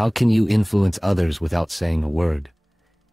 How can you influence others without saying a word?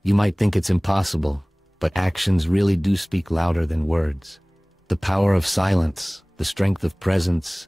You might think it's impossible, but actions really do speak louder than words. The power of silence, the strength of presence,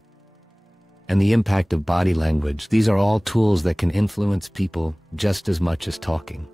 and the impact of body language, these are all tools that can influence people just as much as talking.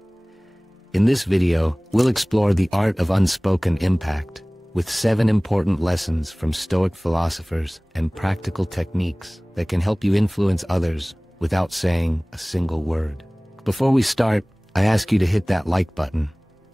In this video, we'll explore the art of unspoken impact with seven important lessons from Stoic philosophers and practical techniques that can help you influence others without saying a single word. Before we start, I ask you to hit that like button.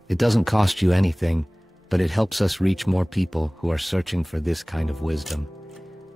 It doesn't cost you anything, but it helps us reach more people who are searching for this kind of wisdom.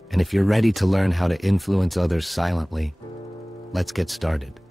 And if you're ready to learn how to influence others silently, let's get started.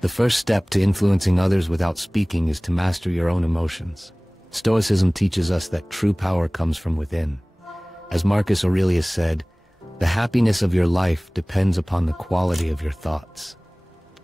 The first step to influencing others without speaking is to master your own emotions. Stoicism teaches us that true power comes from within. As Marcus Aurelius said, the happiness of your life depends upon the quality of your thoughts.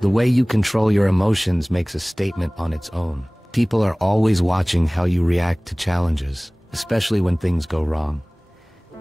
The way you control your emotions makes a statement on its own. People are always watching how you react to challenges, especially when things go wrong.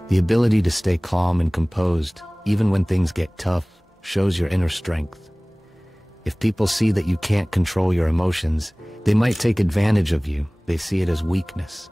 The ability to stay calm and composed, even when things get tough, shows your inner strength. If people see that you can't control your emotions, they might take advantage of you. They see it as weakness.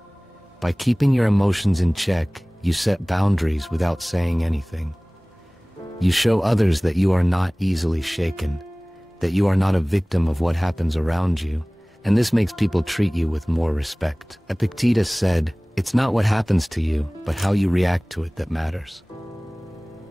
By keeping your emotions in check, you set boundaries without saying anything. You show others that you are not easily shaken, that you are not a victim of what happens around you, and this makes people treat you with more respect. Epictetus said, it's not what happens to you, but how you react to it that matters.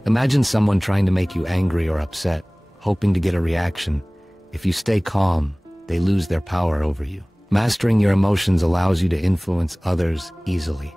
Imagine someone trying to make you angry or upset, hoping to get a reaction. If you stay calm, they lose their power over you. Mastering your emotions allows you to influence others easily.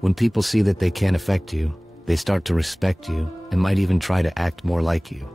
When people see that they can't affect you, they start to respect you and might even try to act more like you.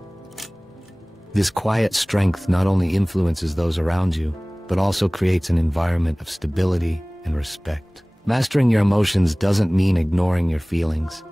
This quiet strength not only influences those around you, but also creates an environment of stability and respect. Mastering your emotions doesn't mean ignoring your feelings.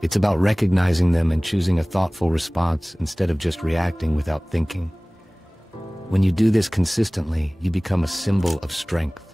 It's about recognizing them and choosing a thoughtful response instead of just reacting without thinking. When you do this consistently, you become a symbol of strength.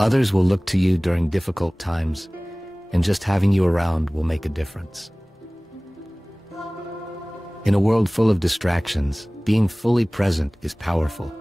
Others will look to you during difficult times, and just having you around will make a difference. In a world full of distractions, being fully present is powerful.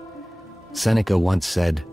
Seneca once said,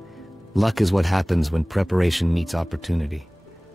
Luck is what happens when preparation meets opportunity.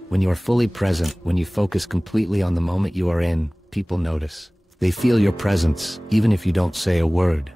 When you are fully present, when you focus completely on the moment you are in, people notice. They feel your presence, even if you don't say a word.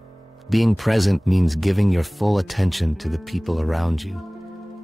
Being present means giving your full attention to the people around you.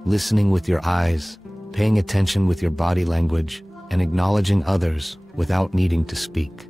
Listening with your eyes, paying attention with your body language, and acknowledging others without needing to speak.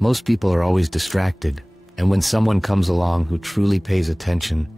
Most people are always distracted, and when someone comes along who truly pays attention,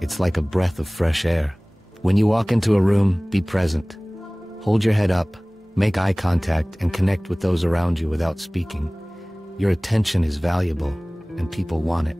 it's like a breath of fresh air. When you walk into a room, be present. Hold your head up, make eye contact, and connect with those around you without speaking. Your attention is valuable, and people want it.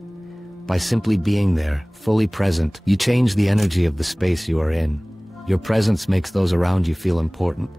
By simply being there, fully present, you change the energy of the space you are in. Your presence makes those around you feel important,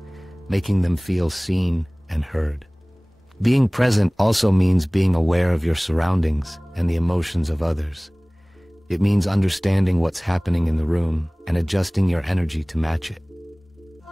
making them feel seen and heard. Being present also means being aware of your surroundings and the emotions of others. It means understanding what's happening in the room and adjusting your energy to match it.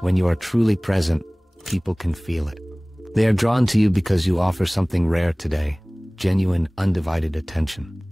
When you are truly present, people can feel it. They are drawn to you because you offer something rare today, genuine, undivided attention.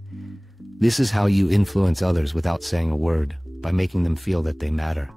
This is how you influence others without saying a word, by making them feel that they matter.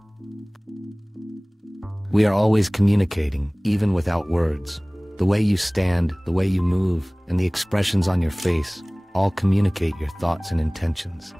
We are always communicating, even without words. The way you stand, the way you move, and the expressions on your face all communicate your thoughts and intentions.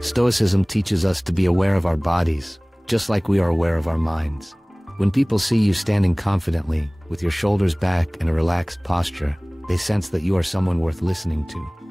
Stoicism teaches us to be aware of our bodies, just like we are aware of our minds. When people see you standing confidently, with your shoulders back and a relaxed posture, they sense that you are someone worth listening to.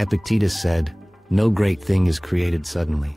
Epictetus said, no great thing is created suddenly.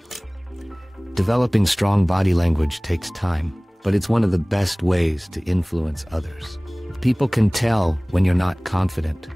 Developing strong body language takes time, but it's one of the best ways to influence others. People can tell when you're not confident,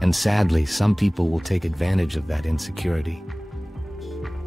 and sadly, some people will take advantage of that insecurity.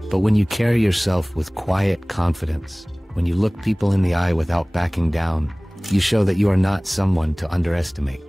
But when you carry yourself with quiet confidence, when you look people in the eye without backing down, you show that you are not someone to underestimate.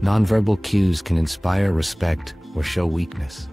Nonverbal cues can inspire respect or show weakness.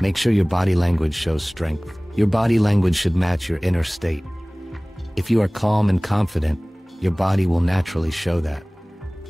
Make sure your body language shows strength. Your body language should match your inner state. If you are calm and confident, your body will naturally show that.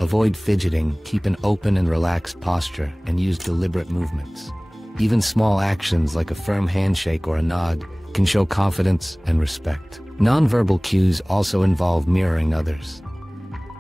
Avoid fidgeting, keep an open and relaxed posture, and use deliberate movements. Even small actions like a firm handshake or a nod can show confidence and respect. Nonverbal cues also involve mirroring others.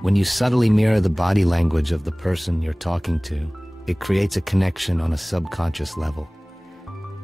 When you subtly mirror the body language of the person you're talking to, it creates a connection on a subconscious level.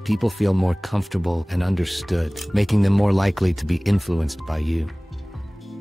People feel more comfortable and understood, making them more likely to be influenced by you.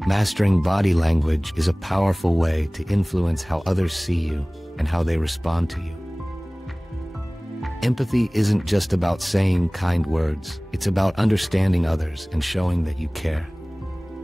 Mastering body language is a powerful way to influence how others see you and how they respond to you. Empathy isn't just about saying kind words, it's about understanding others and showing that you care.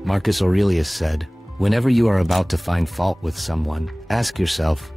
Marcus Aurelius said, Whenever you are about to find fault with someone, ask yourself,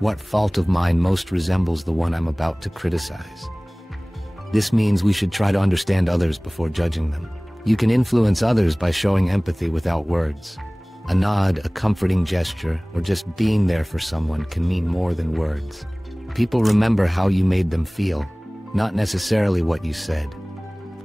what fault of mine most resembles the one I'm about to criticize? This means we should try to understand others before judging them. You can influence others by showing empathy without words. A nod, a comforting gesture, or just being there for someone can mean more than words. People remember how you made them feel, not necessarily what you said.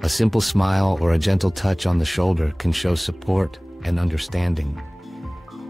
A simple smile or a gentle touch on the shoulder can show support and understanding.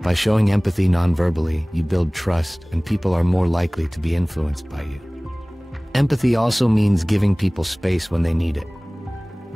By showing empathy nonverbally, you build trust and people are more likely to be influenced by you. Empathy also means giving people space when they need it.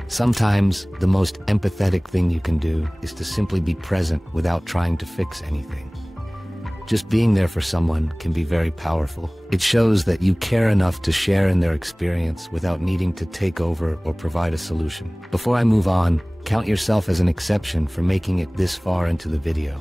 Sometimes, the most empathetic thing you can do is to simply be present without trying to fix anything. Just being there for someone can be very powerful. It shows that you care enough to share in their experience without needing to take over or provide a solution. Before I move on, count yourself as an exception for making it this far into the video.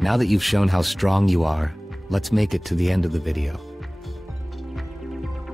Now that you've shown how strong you are, let's make it to the end of the video.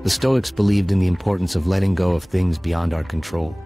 The Stoics believed in the importance of letting go of things beyond our control.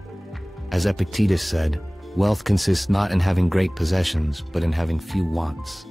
As Epictetus said, wealth consists not in having great possessions, but in having few wants.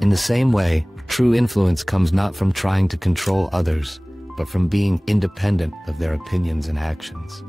In the same way, true influence comes not from trying to control others, but from being independent of their opinions and actions.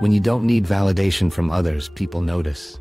When you don't need validation from others, people notice.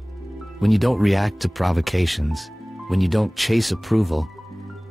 When you don't react to provocations, when you don't chase approval,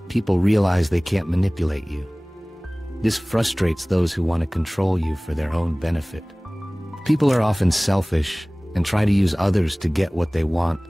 people realize they can't manipulate you. This frustrates those who want to control you for their own benefit. People are often selfish and try to use others to get what they want,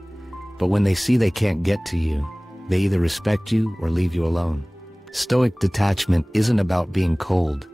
but when they see they can't get to you, they either respect you or leave you alone. Stoic detachment isn't about being cold.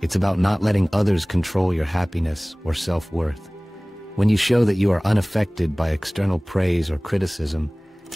It's about not letting others control your happiness or self-worth. When you show that you are unaffected by external praise or criticism,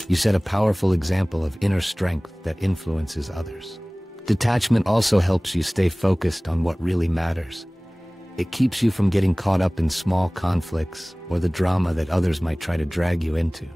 you set a powerful example of inner strength that influences others. Detachment also helps you stay focused on what really matters. It keeps you from getting caught up in small conflicts or the drama that others might try to drag you into.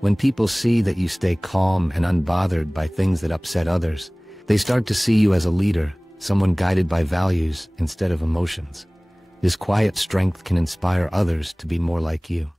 When people see that you stay calm and unbothered by things that upset others, they start to see you as a leader, someone guided by values instead of emotions. This quiet strength can inspire others to be more like you.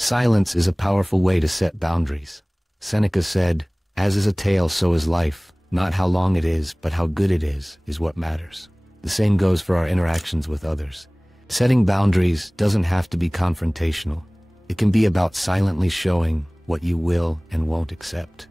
Silence is a powerful way to set boundaries. Seneca said, as is a tale, so is life. Not how long it is, but how good it is, is what matters. The same goes for our interactions with others. Setting boundaries doesn't have to be confrontational. It can be about silently showing what you will and won't accept.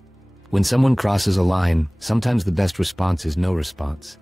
When someone crosses a line, sometimes the best response is no response.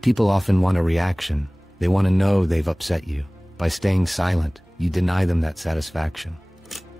People often want a reaction. They want to know they've upset you. By staying silent, you deny them that satisfaction.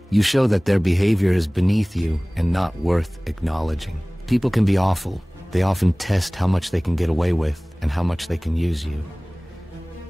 You show that their behavior is beneath you and not worth acknowledging. People can be awful. They often test how much they can get away with and how much they can use you.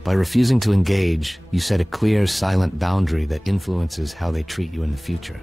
By refusing to engage, you set a clear, silent boundary that influences how they treat you in the future.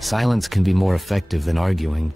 Silence can be more effective than arguing,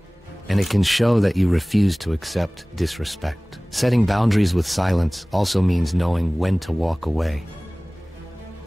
and it can show that you refuse to accept disrespect. Setting boundaries with silence also means knowing when to walk away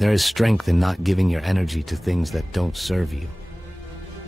there is strength in not giving your energy to things that don't serve you.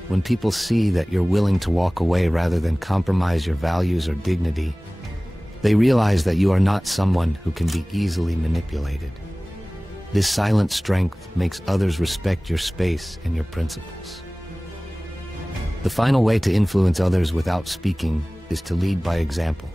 When people see that you're willing to walk away rather than compromise your values or dignity, they realize that you are not someone who can be easily manipulated. This silent strength makes others respect your space and your principles. The final way to influence others without speaking is to lead by example.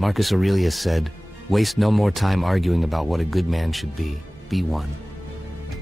Marcus Aurelius said, Waste no more time arguing about what a good man should be. Be one.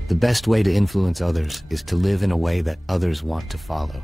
The best way to influence others is to live in a way that others want to follow.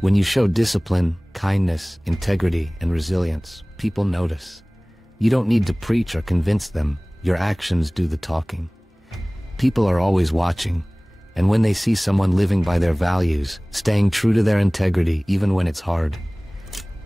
When you show discipline, kindness, integrity, and resilience, people notice. You don't need to preach or convince them, your actions do the talking. People are always watching, And when they see someone living by their values, staying true to their integrity even when it's hard,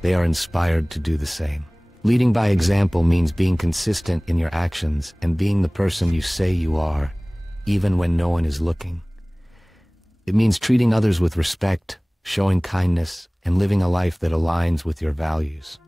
they are inspired to do the same. Leading by example means being consistent in your actions and being the person you say you are, even when no one is looking. It means treating others with respect, showing kindness, and living a life that aligns with your values.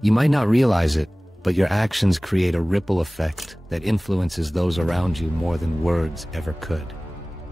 You might not realize it, but your actions create a ripple effect that influences those around you more than words ever could.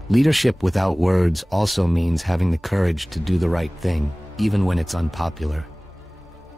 Leadership without words also means having the courage to do the right thing, even when it's unpopular.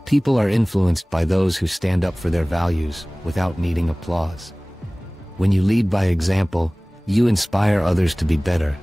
People are influenced by those who stand up for their values without needing applause. When you lead by example, you inspire others to be better,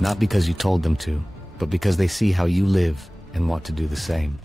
not because you told them to, but because they see how you live and want to do the same.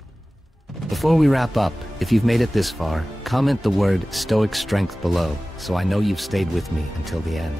Before we wrap up, if you've made it this far, comment the word Stoic Strength below so I know you've stayed with me until the end.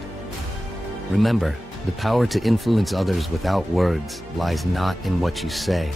Remember, the power to influence others without words lies not in what you say,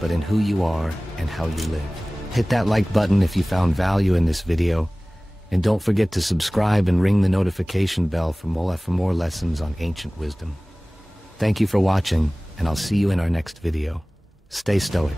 but in who you are and how you live. Hit that like button if you found value in this video, and don't forget to subscribe and ring the notification bell for more, for more lessons on ancient wisdom. Thank you for watching, and I'll see you in our next video. Stay stoic.